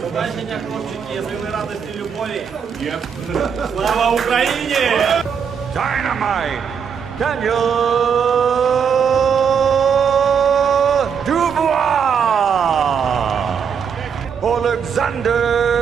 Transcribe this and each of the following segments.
Побачення, хлопчики, сили радості, любові. Слава Україні! Dynamite Daniel Dubois Alexander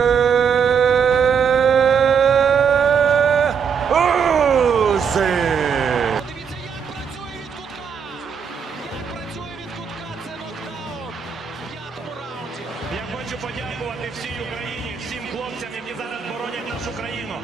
хочу подякувати всій Україні, всім хлопцям, які зараз боронять нашу країну.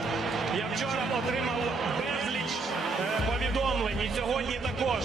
Я вчора отримав безліч е, повідомлень і сьогодні також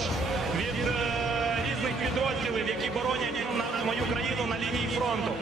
від е, різних підрозділів, які боронять на- мою країну на лінії фронту.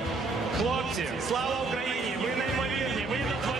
Хлопці, слава Україні! Ви неймовірні! Ви дозволяєте